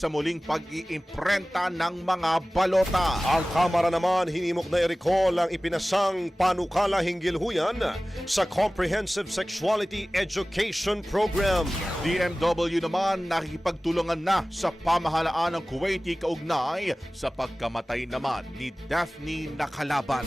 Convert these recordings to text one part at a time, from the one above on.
sa muling pag-iimprenta ng mga balota. Ang Kamara naman hinimok na i-recall ang ipinasang panukala hinggil huyan sa Comprehensive Sexuality Education Program. DMW naman nakikipagtulungan na sa pamahalaan ng Kuwaiti kaugnay sa pagkamatay naman ni Daphne Nakalaban.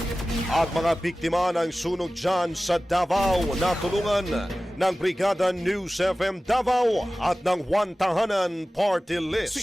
At mga biktima ng sunog dyan sa Davao na tulungan ng Brigada News FM Davao at ng One Tahanan Party List.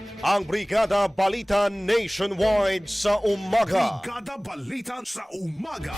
ang Brigada Balita Nationwide sa umaga. Brigada Balita sa umaga.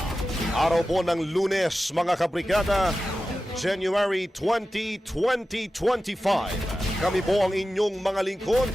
Araw po ng lunes mga kabrigada, January 20, 2025. Kami po ang inyong mga lingkod.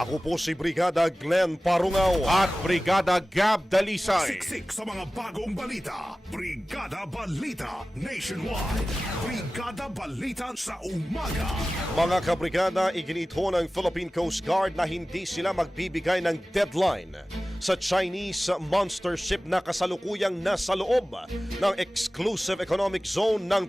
Ako po si Brigada Glenn Parungaw. At Brigada Gab Dalisay. Siksik sa mga bagong balita. Brigada Balita Nationwide. Brigada Balita sa umaga. Mga kabrigada, iginito ng Philippine Coast Guard na hindi sila magbibigay ng deadline sa Chinese monster ship na kasalukuyang nasa loob ng Exclusive Economic Zone ng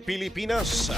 Pilipinas.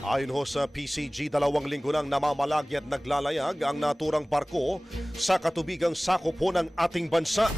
Ayon ho sa PCG, dalawang linggo nang namamalagi at naglalayag ang naturang barko sa katubigang sakop ho ng ating bansa.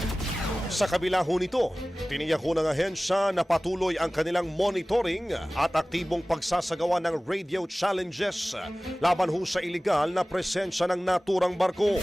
Sa kabila ho nito, tiniyak ho ng ahensya na patuloy ang kanilang monitoring at aktibong pagsasagawa ng radio challenges laban ho sa iligal na presensya ng naturang barko.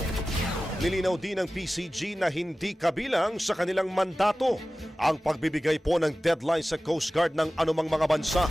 Nilinaw din ng PCG na hindi kabilang sa kanilang mandato ang pagbibigay po ng deadline sa Coast Guard ng anumang mga bansa.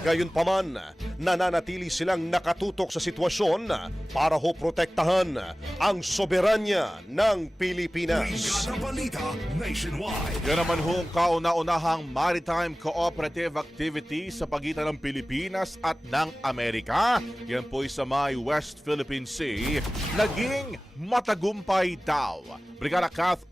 Gayunpaman, nananatili silang nakatutok sa sitwasyon para ho protektahan ang soberanya ng Pilipinas. Brigada Balita Nationwide. Yan naman hong kauna-unahang maritime cooperative activity sa pagitan ng Pilipinas at ng Amerika. Yan po'y sa may West Philippine Sea. Naging matagumpay daw. Brigada Kath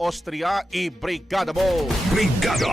Austria, i-brigada mo! Brigada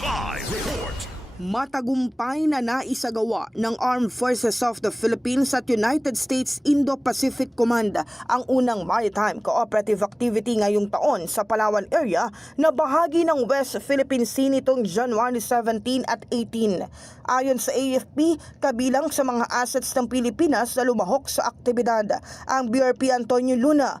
Live Report. Matagumpay na naisagawa ng Armed Forces of the Philippines at United States Indo-Pacific Command ang unang maritime cooperative activity ngayong taon sa Palawan area na bahagi ng West Philippine Sea nitong January 17 at 18. Ayon sa AFP, kabilang sa mga assets ng Pilipinas na lumahok sa aktibidad ang BRP Antonio Luna,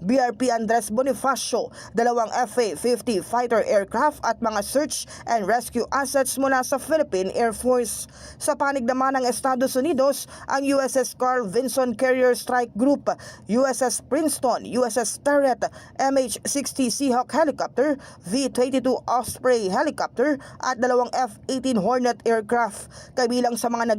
BRP Andres Bonifacio, dalawang FA-50 fighter aircraft at mga search and rescue assets mula sa Philippine Air Force. Sa panig naman ng Estados Unidos, ang USS Carl Vinson Carrier Strike Group, USS Princeton, USS Starret, MH-60 Seahawk Helicopter, V-22 Osprey Helicopter at dalawang F-18 Hornet aircraft. Kabilang sa mga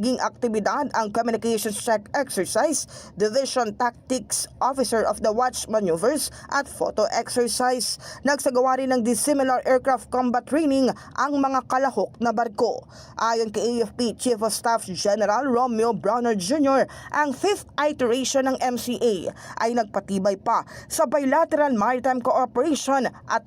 naging aktibidad ang Communications Check Exercise, Division Tactics Officer of the Watch Maneuvers at Photo Exercise. Nagsagawa rin ng dissimilar aircraft combat training ang mga kalahok na barko. Ayon kay AFP Chief of Staff General Romeo Browner Jr., ang fifth iteration ng MCA ay nagpatibay pa sa bilateral maritime cooperation at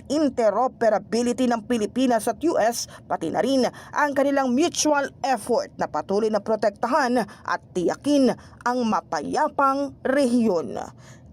interoperability ng Pilipinas at US, pati na rin ang kanilang mutual effort na patuloy na protektahan at tiyakin ang mapayapang rehiyon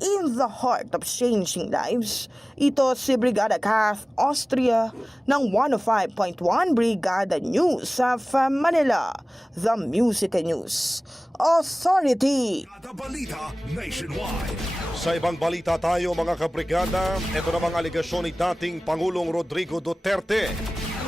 in the heart of changing lives. Ito si Brigada Kath Austria ng 105.1 Brigada News of Manila, the Music News Authority. Balita Nationwide. Sa ibang balita tayo mga kabrigada, ito namang aligasyon ni dating Pangulong Rodrigo Duterte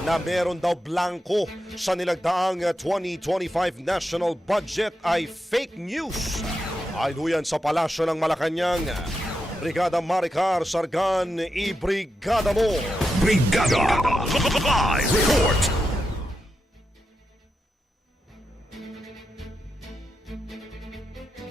na meron daw blanco sa nilagdaang 2025 national budget ay fake news. Aluyan sa palasyo ng Malacanang, Brigada Maricar Sargan, i-brigada mo! Brigada! Live report!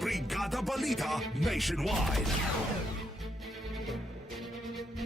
Brigada Balita Nationwide!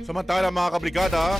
Samantala mga kabrigada,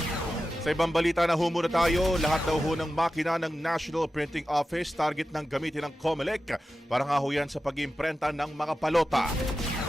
sa ibang balita na humuna tayo, lahat daw ho ng makina ng National Printing Office target ng gamitin ng COMELEC para nga ho yan sa pag-imprenta ng mga palota.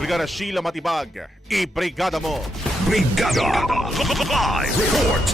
Brigada Sheila Matibag, i-brigada mo! Brigada Live Report.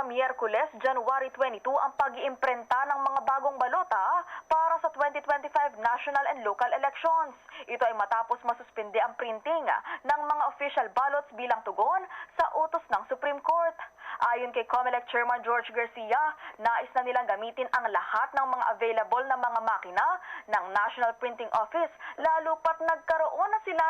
Sa Miyerkules, January 22 ang pag-iimprenta ng mga bagong balota para sa 2025 national and local elections. Ito ay matapos masuspinde ang printing ng mga official ballots bilang tugon sa utos ng Supreme Court. Ayon kay COMELEC Chairman George Garcia, nais na nilang gamitin ang lahat ng mga available na mga makina ng National Printing Office, lalo pat nagkaroon na sila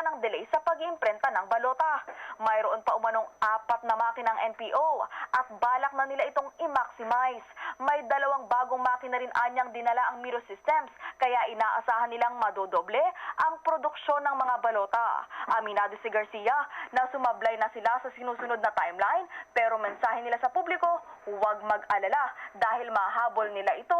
ng delay sa pag-iimprenta ng balota. Mayroon pa umanong apat na makinang NPO at balak na nila itong i-maximize. May dalawang bagong makina rin anyang dinala ang Miro Systems, kaya inaasahan nilang madodoble ang produksyon ng mga balota. Aminado si Garcia na sumablay na sila sa sinusunod na timeline, pero mensahe nila sa publiko, huwag mag-alala dahil mahabol nila ito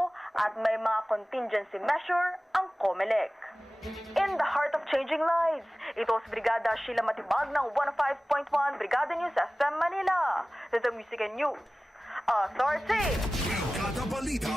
at may mga contingency measure ang COMELEC. In the heart of changing lives, ito si Brigada Sheila Matibag ng 105.1 Brigada News FM Manila. The Music and News Authority. Brigada Balita.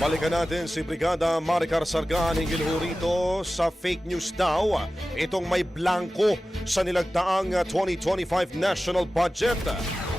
Balikan natin si Brigada Maricar Sargan hinggil ho rito sa fake news daw. Itong may blanco sa nilagdaang 2025 national budget.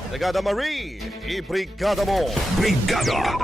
Brigada Marie, i-brigada mo! Brigada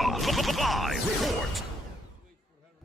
Live Report.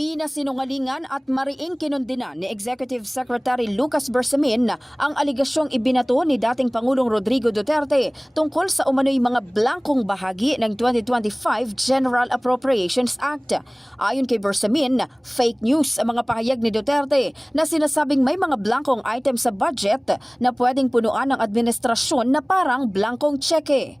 Pinasinungalingan at mariing kinundina ni Executive Secretary Lucas Bersamin ang aligasyong ibinato ni dating Pangulong Rodrigo Duterte tungkol sa umano'y mga blankong bahagi ng 2025 General Appropriations Act. Ayon kay Bersamin, fake news ang mga pahayag ni Duterte na sinasabing may mga blankong item sa budget na pwedeng punuan ng administrasyon na parang blankong tseke.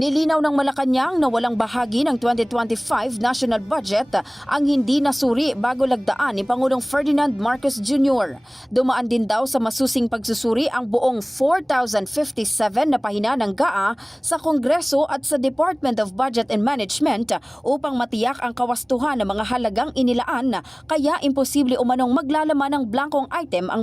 Nilinaw ng Malacanang na walang bahagi ng 2025 national budget ang hindi nasuri bago lagdaan ni Pangulong Ferdinand Marcos Jr. Dumaan din daw sa masusing pagsusuri ang buong 4,057 na pahina ng GAA sa Kongreso at sa Department of Budget and Management upang matiyak ang kawastuhan ng mga halagang inilaan kaya imposible umanong maglalaman ng blankong item ang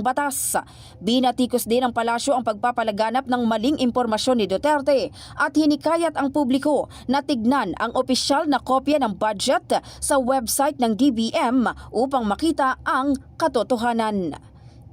batas. Binatikos din ng palasyo ang pagpapalaganap ng maling impormasyon ni Duterte at hinikayat ang publiko na tignan ang opisyal na kopya ng budget sa website ng DBM upang makita ang katotohanan.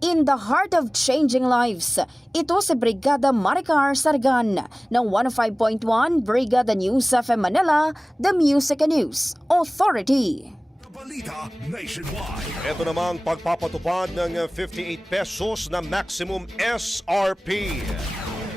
In the heart of changing lives, ito si Brigada Maricar Sargan ng 105.1 Brigada News FM Manila, The Music and News Authority. Balita Nationwide. Ito namang pagpapatupad ng 58 pesos na maximum SRP.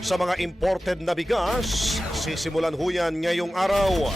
Sa mga imported na bigas, sisimulan ho yan ngayong araw.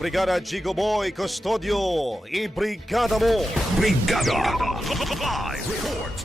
Brigada Gigo Boy Custodio, i-brigada mo! Brigada Live Report.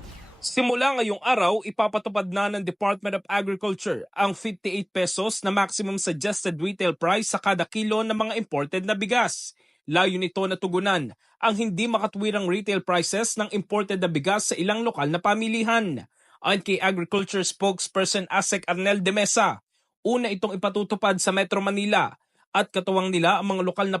Simula ngayong araw, ipapatupad na ng Department of Agriculture ang 58 pesos na maximum suggested retail price sa kada kilo ng mga imported na bigas. Layo nito na tugunan ang hindi makatwirang retail prices ng imported na bigas sa ilang lokal na pamilihan. Ayon kay Agriculture spokesperson Asek Arnel de Mesa, una itong ipatutupad sa Metro Manila at katuwang nila ang mga lokal na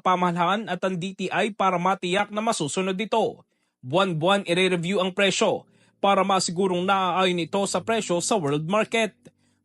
pamahalaan at ang DTI para matiyak na masusunod ito. Buwan-buwan ire-review ang presyo para masigurong naaayon ito sa presyo sa world market.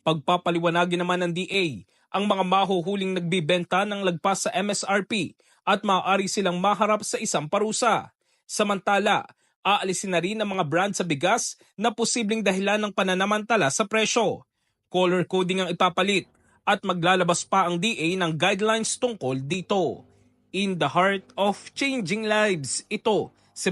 Pagpapaliwanagin naman ng DA, ang mga mahuhuling nagbibenta ng lagpas sa MSRP at maaari silang maharap sa isang parusa. Samantala, aalisin na rin ang mga brand sa bigas na posibleng dahilan ng pananamantala sa presyo. Color coding ang ipapalit at maglalabas pa ang DA ng guidelines tungkol dito. In the heart of changing lives, ito si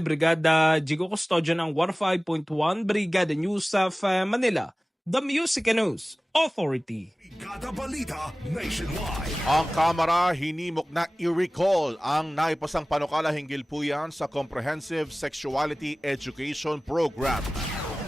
Brigada Jigo Custodio ng 15.1 Brigada News of uh, Manila, The Music and News Authority. Brigada Balita Nationwide. Ang Kamara hinimok na i-recall ang naipasang panukala hinggil po yan sa Comprehensive Sexuality Education Program.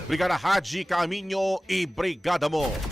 Brigada Haji Camino, i-brigada mo!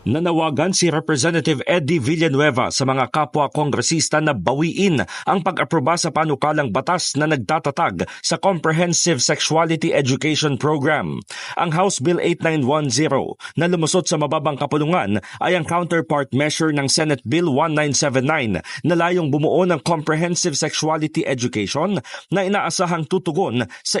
Nanawagan si Representative Eddie Villanueva sa mga kapwa kongresista na bawiin ang pag-aproba sa panukalang batas na nagtatatag sa Comprehensive Sexuality Education Program. Ang House Bill 8910 na lumusot sa mababang kapulungan ay ang counterpart measure ng Senate Bill 1979 na layong bumuo ng Comprehensive Sexuality Education na inaasahang tutugon sa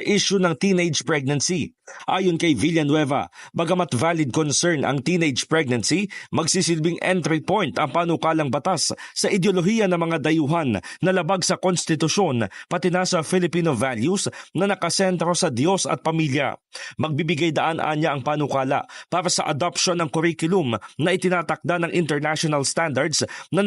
issue ng teenage pregnancy. Ayon kay Villanueva, bagamat valid concern ang teenage pregnancy, magsisilbing entry point ang panukalang batas sa ideolohiya ng mga dayuhan na labag sa konstitusyon pati na sa Filipino values na nakasentro sa Diyos at pamilya. Magbibigay daan anya ang panukala para sa adoption ng curriculum na itinatakda ng international standards na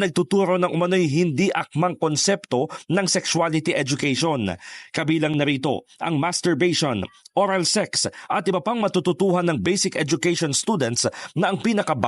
nagtuturo ng umano'y hindi akmang konsepto ng sexuality education. Kabilang narito ang masturbation, oral sex at iba pang matututuhan ng basic education students na ang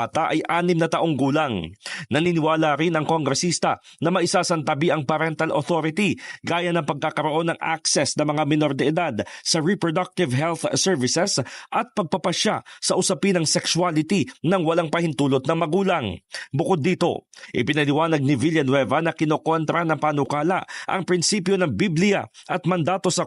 pinakabata ay anim na taong gulang. Naniniwala rin ang kongresista na maisasantabi ang parental authority gaya ng pagkakaroon ng access ng mga minor de edad sa reproductive health services at pagpapasya sa usapin ng sexuality ng walang pahintulot ng magulang. Bukod dito, ipinaliwanag ni Villanueva na kinokontra ng panukala ang prinsipyo ng Biblia at mandato sa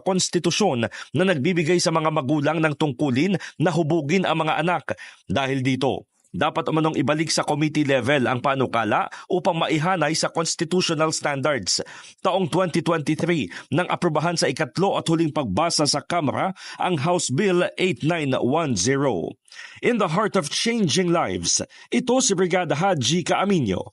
konstitusyon na nagbibigay sa mga magulang ng tungkulin na hubugin ang mga anak. Dahil dito, dapat umanong ibalik sa committee level ang panukala upang maihanay sa constitutional standards. Taong 2023 nang aprobahan sa ikatlo at huling pagbasa sa Kamara ang House Bill 8910. In the heart of changing lives, ito si Brigada Haji Kaaminyo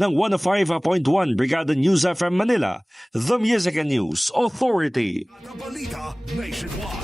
ng 105.1 Brigada News FM Manila, The Music and News Authority.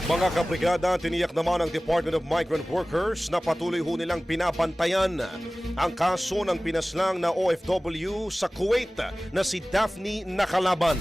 Mga kabrigada, tiniyak naman ng Department of Migrant Workers na patuloy ho nilang pinabantayan ang kaso ng pinaslang na OFW sa Kuwait na si Daphne Nakalaban.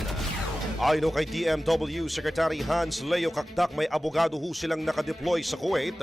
Ayon kay DMW Secretary Hans Leo Kakdak, may abogado ho silang nakadeploy sa Kuwait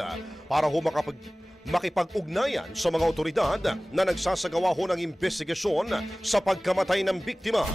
para ho makapag makipag-ugnayan sa mga otoridad na nagsasagawa ho ng investigasyon sa pagkamatay ng biktima.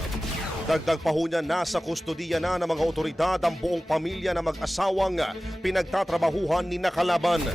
Dagdag pa ho niya nasa kustodiya na ng mga otoridad ang buong pamilya na mag-asawang pinagtatrabahuhan ni Nakalaban.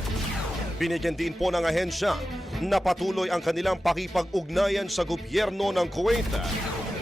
Binigyan din po ng ahensya na patuloy ang kanilang pakipag-ugnayan sa gobyerno ng Kuwait.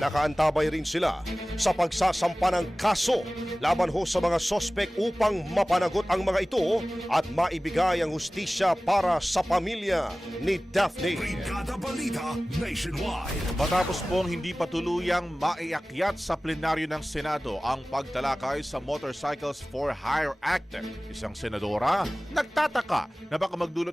Nakaantabay rin sila sa pagsasampa ng kaso laban ho sa mga sospek upang mapanagot ang mga ito at maibigay ang hustisya para sa pamilya ni Daphne. Brigada Balita Nationwide. Matapos pong hindi patuluyang maiakyat sa plenaryo ng Senado ang pagtalakay sa Motorcycles for Hire Act, isang senadora nagtataka na baka magdulot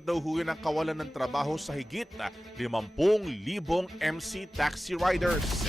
daw yun ng kawalan ng trabaho sa higit 50,000 MC taxi riders.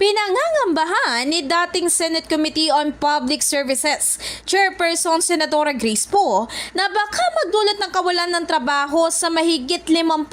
Pinangangambahan ni dating Senate Committee on Public Services Chairperson Senadora Grace Poe na baka magdulot ng kawalan ng trabaho sa mahigit 50,000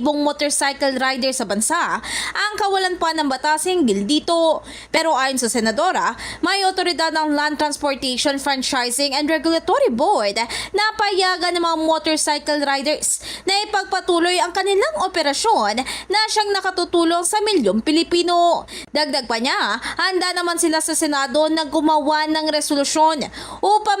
motorcycle rider sa bansa ang kawalan pa ng batas hinggil dito. Pero ayon sa Senadora, may otoridad ng Land Transportation Franchising and Regulatory Board na payagan ng mga motorcycle riders na ipagpatuloy ang kanilang operasyon na siyang nakatutulong sa milyong Pilipino. Dagdag pa niya, handa naman sila sa Senado na gumawa ng resolusyon upang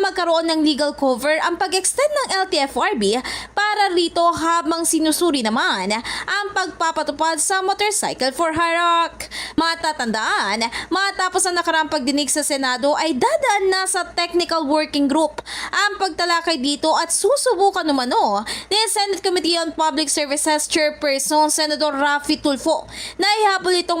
magkaroon ng legal cover ang pag-extend ng LTFRB para rito habang sinusuri naman ang pagpapatupad sa Motorcycle for Harak. Matatandaan, matapos ang nakaraang pagdinig sa Senado ay dadaan na sa Technical Working Group ang pagtalakay dito at susubukan umano ni Senate Committee on Public Services Chairperson Senator Rafi Tulfo na ihabol itong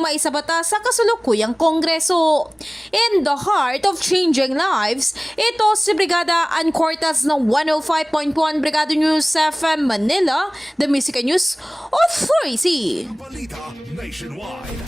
maisabata sa kasulukuyang kongreso. In the heart of changing lives, ito si Brigada Ann Cortez ng 105.1 Brigada News FM Manila, The Music News Authority. Balita Nationwide.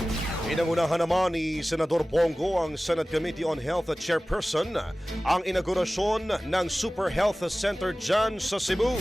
Inangunahan naman ni Senador Bongo ang Senate Committee on Health Chairperson ang inaugurasyon ng Super Health Center dyan sa Cebu.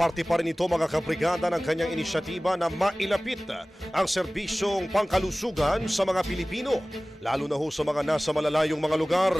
Parte pa rin ito mga kabrigada ng kanyang inisyatiba na mailapit ang serbisyong pangkalusugan sa mga Pilipino, lalo na ho sa mga nasa malalayong mga lugar.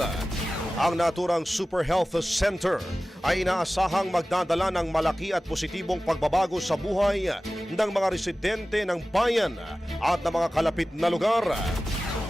Ang naturang Super Health Center ay inaasahang magdadala ng malaki at positibong pagbabago sa buhay ng mga residente ng bayan at ng mga kalapit na lugar.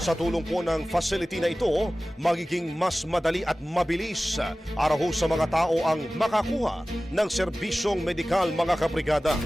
Sa tulong po ng facility na ito, magiging mas madali at mabilis para sa mga tao ang makakuha ng serbisyong medikal mga kabrigada.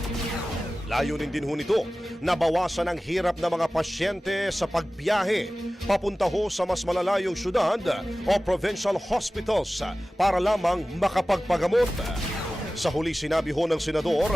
Layunin din ho nito na bawasan ang hirap ng mga pasyente sa pagbiyahe papunta ho sa mas malalayong syudad o provincial hospitals para lamang makapagpagamot. Sa huli sinabi ho ng senador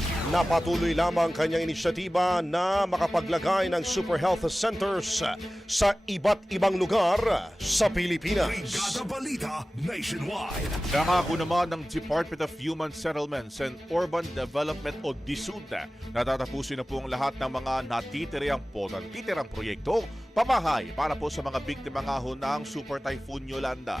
na patuloy lamang kanyang inisyatiba na makapaglagay ng super health centers sa iba't ibang lugar sa Pilipinas. Balita Nationwide. Nangako naman ng Department of Human Settlements and Urban Development o DSUD na tatapusin na po ang lahat ng mga natitirang po, natitirang proyekto, pamahay para po sa mga biktima nga ho ng Super Typhoon Yolanda.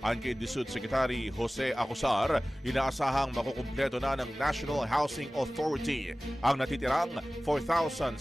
Ayon kay DSUD Secretary Jose Acosar, inaasahang makukumpleto na ng National Housing Authority ang natitirang 4,702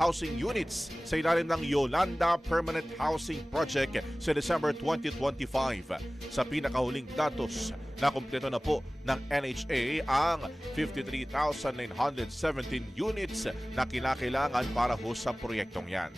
housing units sa ilalim ng Yolanda Permanent Housing Project sa December 2025. Sa pinakahuling datos, nakumpleto na po ng NHA ang 53,917 units na kinakailangan para ho sa proyektong yan.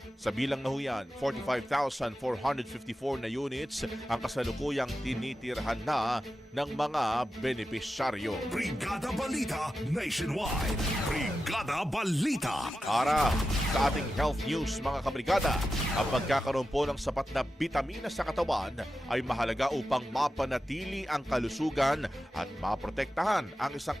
Sa bilang na ho yan, 45,454 na units ang kasalukuyang tinitirhan na ng mga benepisyaryo. Brigada Balita Nationwide. Brigada Balita. Para sa ating health news mga kabrigada, ang pagkakaroon po ng sapat na bitamina sa katawan ay mahalaga upang mapanatili ang kalusugan at maprotektahan ang isang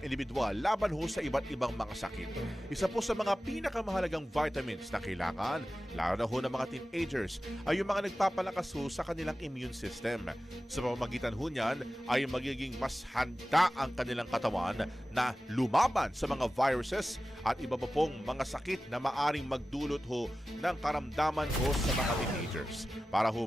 individual laban ho sa iba't ibang mga sakit. Isa po sa mga pinakamahalagang vitamins na kailangan, lalo na ho ng mga teenagers, ay yung mga nagpapalakas ho sa kanilang immune system. Sa pamamagitan ho niyan ay magiging mas handa ang kanilang katawan na lumaban sa mga viruses at iba pa pong mga sakit na maaring magdulot ho ng karamdaman ho sa mga teenagers. Para ho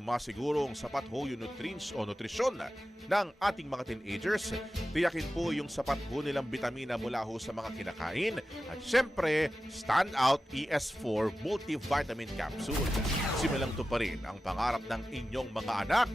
masigurong sapat ho yung nutrients o nutrisyon ng ating mga teenagers, tiyakin po yung sapat ho nilang bitamina mula ho sa mga kinakain at syempre, Standout ES4 Multivitamin Capsule. Simulang to pa rin ang pangarap ng inyong mga anak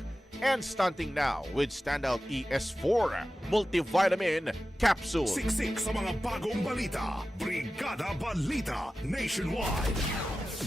and stunting now with Standout ES4 Multivitamin Capsule. Siksik sa mga bagong balita. Brigada Balita Nationwide.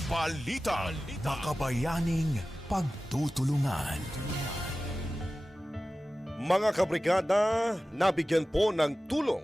Balita. Makabayaning pagtutulungan. Mga kabrigada, nabigyan po ng tulong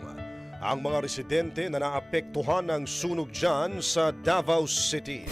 ang mga residente na naapektuhan ng sunog dyan sa Davao City.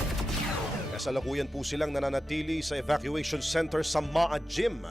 Kasalukuyan po silang nananatili sa evacuation center sa Maa Gym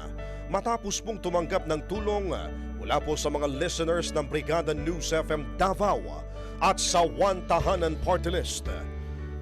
matapos pong tumanggap ng tulong mula po sa mga listeners ng Brigada News FM Davao at sa One Tahanan Party List.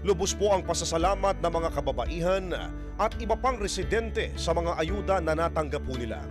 Lubos po ang pasasalamat ng mga kababaihan at iba pang residente sa mga ayuda na natanggap po nila.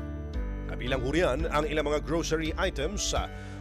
Kabilang ho riyan ang ilang mga grocery items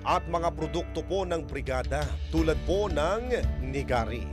at mga produkto po ng brigada tulad po ng nigari.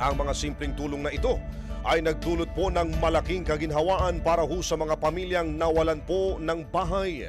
Ang mga simpleng tulong na ito ay nagdulot po ng malaking kaginhawaan para ho sa mga pamilyang nawalan po ng bahay.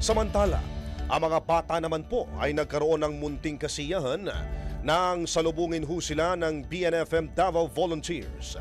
Samantala, ang mga bata naman po ay nagkaroon ng munting kasiyahan nang salubungin ho sila ng BNFM Davao Volunteers.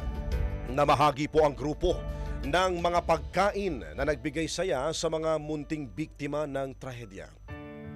Namahagi po ang grupo ng mga pagkain na nagbigay saya sa mga munting biktima ng trahedya.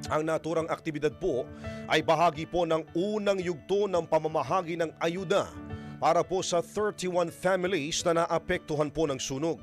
Ang naturang aktibidad po ay bahagi po ng unang yugto ng pamamahagi ng ayuda para po sa 31 families na naapektuhan po ng sunog.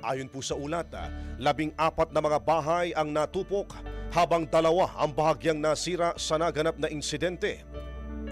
Ayon po sa ulat, labing apat na mga bahay ang natupok habang dalawa ang bahagyang nasira sa naganap na insidente.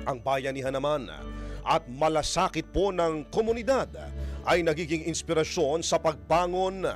Ang bayanihan naman at malasakit po ng komunidad ay nagiging inspirasyon sa pagbangon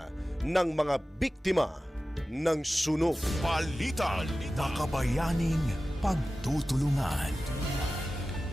ng mga biktima ng sunog. Balita. Makabayaning pagtutulungan.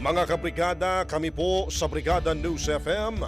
Mga kabrigada, kami po sa Brigada News FM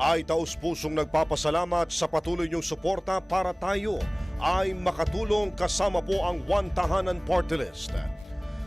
ay taus-pusong nagpapasalamat sa patuloy niyong suporta para tayo ay makatulong kasama po ang One Tahanan Party List.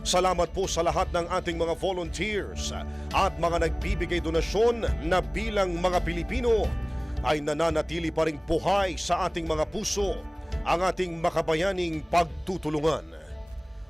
Salamat po sa lahat ng ating mga volunteers at mga nagbibigay donasyon na bilang mga Pilipino ay nananatili pa rin buhay sa ating mga puso ang ating makabayaning pagtutulungan.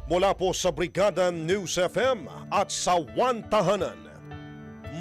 Mula po sa Brigada News FM at sa One Tahanan,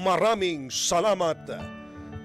maraming salamat,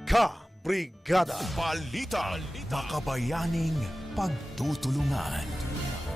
ka-brigada. Balita. Makabayaning pagtutulungan.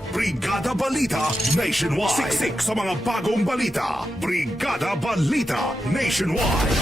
Brigada Balita Nationwide. Siksik sa mga bagong balita. Brigada Balita Nationwide.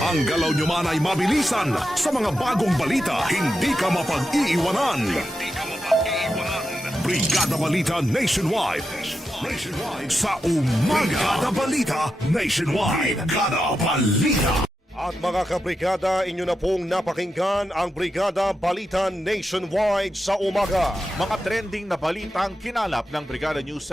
Ang galaw nyo man ay mabilisan sa mga bagong balita. Hindi ka mapag-iiwanan. Hindi ka mapag-iiwanan. Brigada Balita Nationwide. Nationwide sa umaga. Brigada Balita Nationwide. Brigada Balita. At mga kabrigada, inyo na pong napakinggan ang Brigada Balita Nationwide sa umaga. Mga trending na balitang kinalap ng Brigada News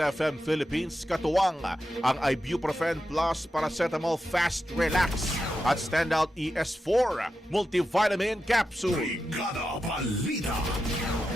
FM Philippines katuwang ang Ibuprofen Plus Paracetamol Fast Relax at Standout ES4 Multivitamin Capsule. Brigada Balita.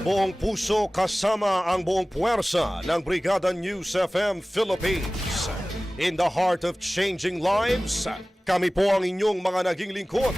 Buong puso kasama ang buong puwersa ng Brigada News FM Philippines. In the heart of changing lives, kami po ang inyong mga naging lingkod.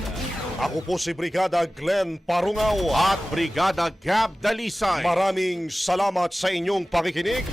Ako po si Brigada Glenn Parungaw. At Brigada Gab Dalisay. Maraming salamat sa inyong pakikinig.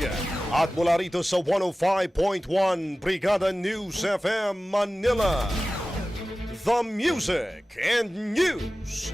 At mula rito sa 105.1 Brigada News FM Manila. The Music and News